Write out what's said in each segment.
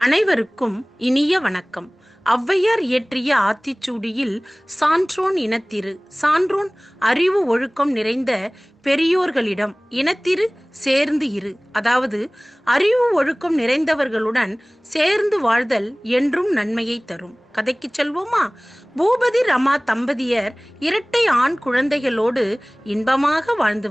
அனைவருக்கும் இனிய வணக்கம். ஔவையார் இயற்றிய ஆத்திச்சூடியில் சான்றோன் இனத்திரு. சான்றோன் அறிவு ஒழுக்கம் நிறைந்த பெரியோர்களிடம் இனத்திரு சேர்ந்து இரு. அதாவது அறிவு ஒழுக்கம் நிறைந்தவர்களுடன் சேர்ந்து வாழ்தல் என்றும் நன்மையை தரும். கதைக்கு செல்வோமா? பூபதி ரமா தம்பதியர் இரட்டை ஆண் குழந்தைகளோடு இன்பமாக வாழ்ந்து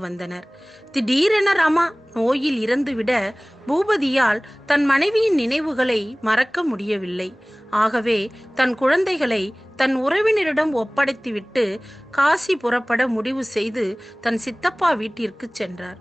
வந்தனர். திடீரென ரமா நோயில் இறந்துவிட பூபதியால் தன் மனைவியின் நினைவுகளை மறக்க முடியவில்லை. ஆகவே தன் குழந்தைகளை தன் உறவினரிடம் ஒப்படைத்துவிட்டு காசி புறப்பட முடிவு செய்து தன் சித்தப்பா வீட்டிற்கு சென்றார்.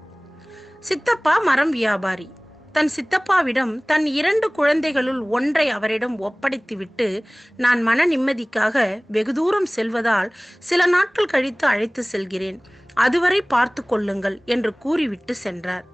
சித்தப்பா மரம் வியாபாரி. தன் சித்தப்பாவிடம் தன் இரண்டு குழந்தைகளுள் ஒன்றை அவரிடம் ஒப்படைத்துவிட்டு நான் மன நிம்மதிக்காக வெகு தூரம் செல்வதால் சில நாட்கள் கழித்து அழைத்து செல்கிறேன். அதுவரை பார்த்து கொள்ளுங்கள் என்று கூறிவிட்டு சென்றார்.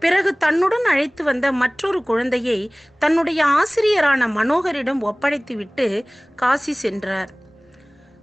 பிறகு தன்னுடன் அழைத்து வந்த மற்றொரு குழந்தையை தன்னுடைய ஆசிரியரான மனோகரிடம் ஒப்படைத்துவிட்டு காசி சென்றார்.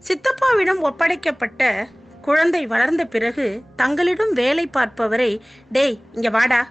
சித்தப்பாவிடம் ஒப்படைக்கப்பட்ட குழந்தை வளர்ந்த பிறகு தங்களிடம் வேலை பார்ப்பவரை டேய் இங்க வாடா.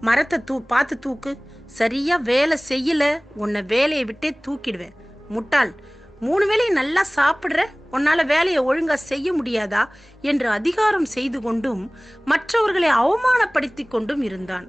மரத்தை தூ பார்த்து தூக்கு. சரியா வேலை செய்யல. உன்னை வேலையை விட்டே தூக்கிடுவேன். முட்டாள். மூணு வேளையும் நல்லா சாப்பிடுற. உன்னால வேலையை ஒழுங்கா செய்ய முடியாதா என்று அதிகாரம் செய்து கொண்டும் மற்றவர்களை அவமானப்படுத்தி கொண்டும் இருந்தான்.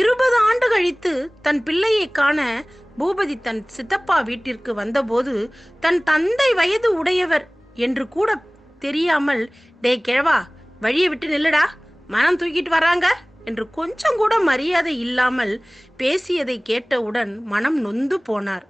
இருபது ஆண்டு கழித்து தன் பிள்ளையை காண பூபதி தன் சித்தப்பா வீட்டிற்கு வந்தபோது தன் தந்தை வயது உடையவர் என்று கூட தெரியாமல் டே கிழவா வழியை விட்டு நில்லுடா மனம் தூக்கிட்டு வராங்க என்று கொஞ்சம் கூட மரியாதை இல்லாமல் பேசியதை கேட்டவுடன் மனம் நொந்து போனார்.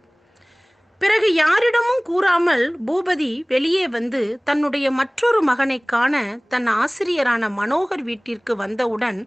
பிறகு யாரிடமும் கூறாமல் பூபதி வெளியே வந்து தன்னுடைய மற்றொரு மகனை காண தன் ஆசிரியரான மனோகர் வீட்டிற்கு வந்தவுடன்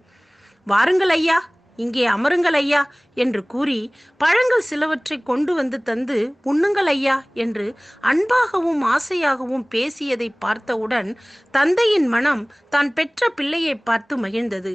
வாருங்கள் ஐயா இங்கே அமருங்கள் ஐயா என்று கூறி பழங்கள் சிலவற்றை கொண்டு வந்து தந்து உண்ணுங்கள் ஐயா என்று அன்பாகவும் ஆசையாகவும் பேசியதை பார்த்தவுடன் தந்தையின் மனம் தான் பெற்ற பிள்ளையை பார்த்து மகிழ்ந்தது.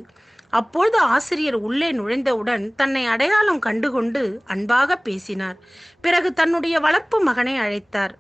அப்பொழுது ஆசிரியர் உள்ளே நுழைந்தவுடன் தன்னை அடையாளம் கண்டுகொண்டு அன்பாக பேசினார். பிறகு தன்னுடைய வளர்ப்பு மகனை அழைத்தார்.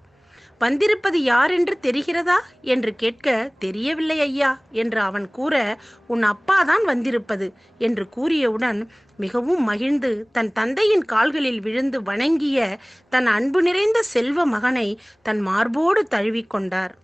வந்திருப்பது யார் என்று தெரிகிறதா? என்று கேட்க தெரியவில்லை ஐயா என்று அவன் கூற உன் அப்பா தான் வந்திருப்பது என்று கூறியவுடன் மிகவும் மகிழ்ந்து தன் தந்தையின் கால்களில் விழுந்து வணங்கிய தன் அன்பு நிறைந்த செல்வ மகனை தன் மார்போடு தழுவிக்கொண்டார்.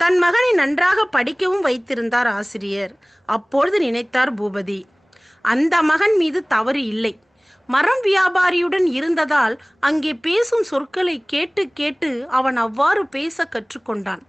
தன் மகனை நன்றாக படிக்கவும் வைத்திருந்தார் ஆசிரியர். அப்பொழுது நினைத்தார் பூபதி அந்த மகன் மீது தவறு இல்லை. மரம் வியாபாரியுடன் இருந்ததால் அங்கே பேசும் சொற்களை கேட்டு கேட்டு அவன் அவ்வாறு பேச கற்றுக்கொண்டான்.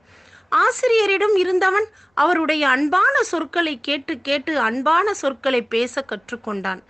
ஆசிரியரிடம் இருந்தவன் அவருடைய அன்பான சொற்களை கேட்டு கேட்டு அன்பான சொற்களை பேச கற்றுக்கொண்டான்.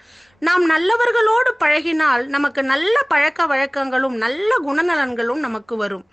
நாம் நல்லவர்களோடு பழகினால் நமக்கு நல்ல பழக்க வழக்கங்களும் நல்ல குணநலன்களும் நமக்கு வரும்.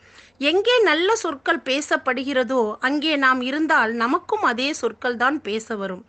எங்கே நல்ல சொற்கள் பேசப்படுகிறதோ அங்கே நாம் இருந்தால் நமக்கும் அதே சொற்கள் தான் பேச வரும்.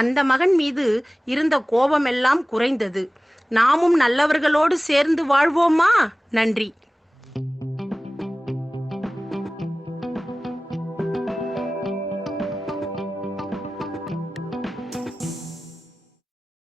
அந்த மகன் மீது இருந்த கோபமெல்லாம் குறைந்தது. நாமும் நல்லவர்களோடு சேர்ந்து வாழ்வோமா? நன்றி.